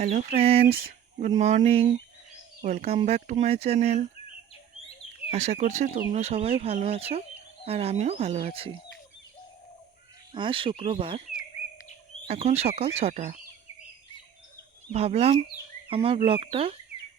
Hello friends good morning welcome back to my channel আশা করছি তোমরা সবাই ভালো আছো আর আমিও ভালো আছি। আজ শুক্রবার। এখন সকাল ছটা। ভাবলাম আমার ব্লগটা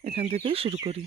এখান থেকেই শুরু করি।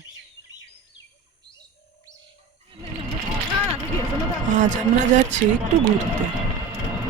আজ আমরা যাচ্ছি একটু ঘুরতে।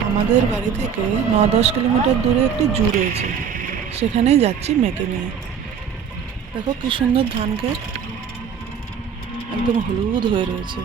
আমাদের বাড়ি থেকে ন দশ কিলোমিটার দূরে একটি জু রয়েছে। সেখানেই যাচ্ছি মেয়েকে নিয়ে। দেখো কি সুন্দর ধান ক্ষেত একদম হলুদ হয়ে রয়েছে।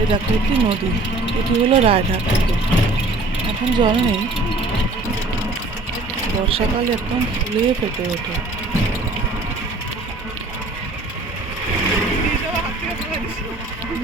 এই দেখো একটি নদী। এটি হলো রায়ঘাট থেকে এখন জল নেই। বর্ষাকাল একদম ফুলে ফেটে ওঠে।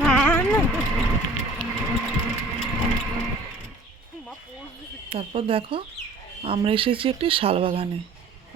না না। তারপর দেখো, আমরা এসেছি একটি শাল বাগানে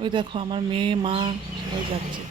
ওই দেখো, আমার মেয়ে, মা সবাই যাচ্ছে।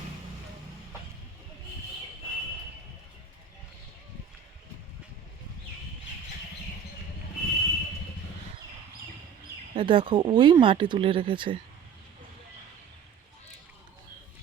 দেখো, ওই মাটি তুলে রেখেছে।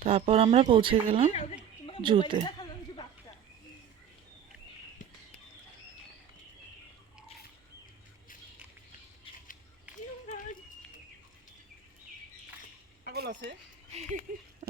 তারপর আমরা পৌঁছে গেলাম জুতে এই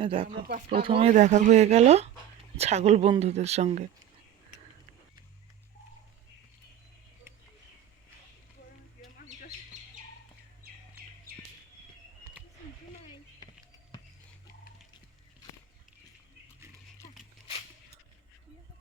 দেখো প্রথমে দেখা হয়ে গেল ছাগল বন্ধুদের সঙ্গে।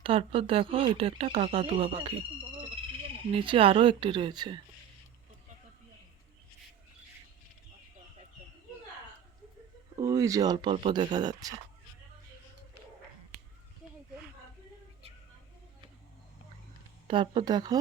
তারপর দেখো এটা একটা কাকাতুয়া পাখি। নিচে আরও একটি রয়েছে। ওই যে অল্প অল্প দেখা যাচ্ছে। তারপর দেখো,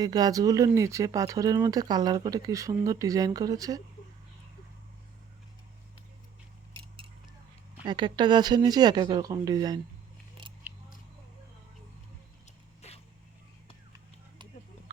এই গাছগুলোর নিচে পাথরের মধ্যে কালার করে কি সুন্দর ডিজাইন করেছে। এক একটা গাছের নিচে এক এক রকম ডিজাইন।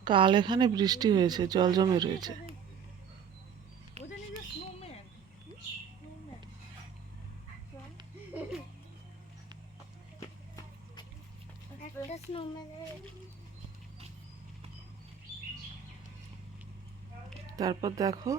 কাল এখানে বৃষ্টি হয়েছে, জল জমে রয়েছে। একটা তারপর দেখো,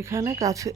এখানে গাছে,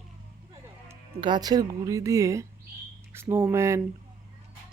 গাছের গুড়ি দিয়ে স্নোম্যান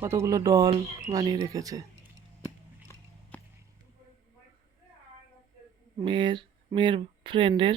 কতগুলো ডল বানিয়ে রেখেছে। মেয়ের মেয়ের ফ্রেন্ডের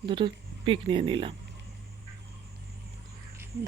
দুটো পিক নিয়ে নিলাম।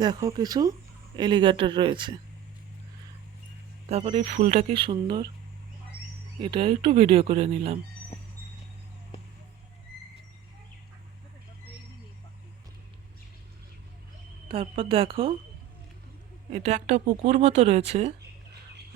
দেখো কিছু এলিগেটর রয়েছে। তারপরে এই ফুলটা কি সুন্দর? এটা একটু ভিডিও করে নিলাম। তারপর দেখো, এটা একটা পুকুর মতো রয়েছে,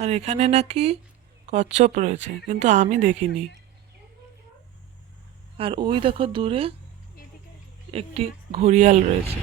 আর এখানে নাকি কচ্ছপ রয়েছে, কিন্তু আমি দেখিনি। আর ওই দেখো দূরে একটি ঘড়িয়াল রয়েছে।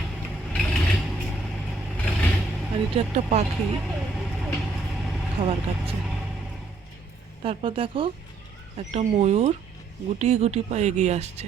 আর এটা একটা পাখি খাবার খাচ্ছে। তারপর দেখো, একটা ময়ূর গুটি গুটি পা এগিয়ে আসছে।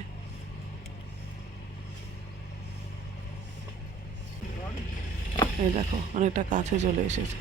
এই দেখো, অনেকটা কাছে চলে এসেছে।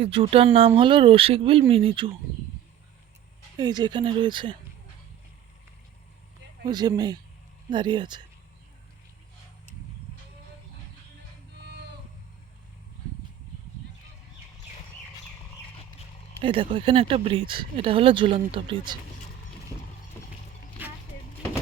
এই জুটার নাম হলো রসিকবিল মিনি জু এই যেখানে রয়েছে। ওই যে মেয়ে। দাঁড়িয়ে আছে। এই দেখো, এখানে একটা ব্রিজ এটা হলো ঝুলন্ত ব্রিজ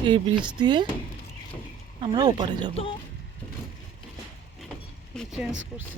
এই ব্রিজ দিয়ে আমরা ওপারে যাব। চেঞ্জ করছে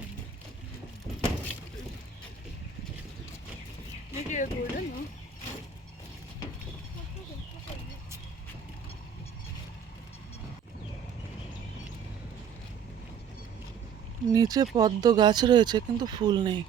নিচে পদ্ম গাছ রয়েছে কিন্তু ফুল নেই।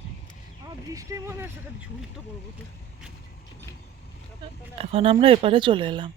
এখন আমরা এপারে চলে এলাম।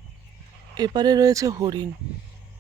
এপারে রয়েছে হরিণ।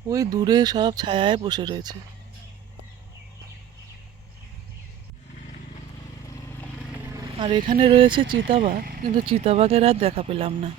ওই দূরে সব ছায়ায় বসে রয়েছে। আর এখানে রয়েছে চিতাবাঘ কিন্তু চিতাবাঘের আর দেখা পেলাম না।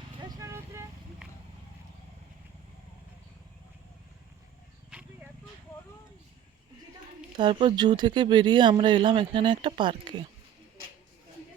তারপর জু থেকে বেরিয়ে আমরা এলাম এখানে একটা পার্কে।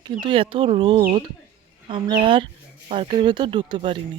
কিন্তু এত রোদ, আমরা আর পার্কের ভেতর ঢুকতে পারিনি।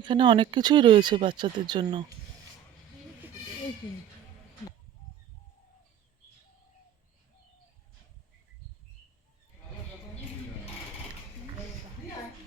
এখানে অনেক কিছুই রয়েছে বাচ্চাদের জন্য।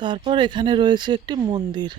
তারপর এখানে রয়েছে একটি মন্দির।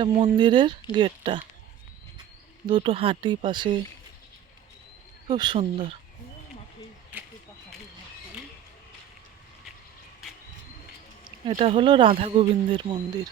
এটা মন্দিরের গেটটা। দুটো হাতি পাশে। খুব সুন্দর। এটা হলো রাধা গোবিন্দের মন্দির।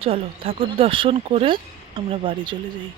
চলো ঠাকুর দর্শন করে আমরা বাড়ি চলে যাই।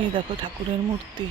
এই দেখো ঠাকুরের মূর্তি।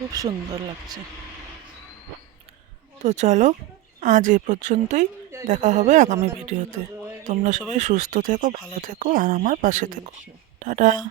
খুব সুন্দর লাগছে। তো চলো, আজ এ পর্যন্তই। দেখা হবে আগামী ভিডিওতে। তোমরা সবাই সুস্থ থেকো, ভালো থেকো, আর আমার পাশে থেকো। টাটা।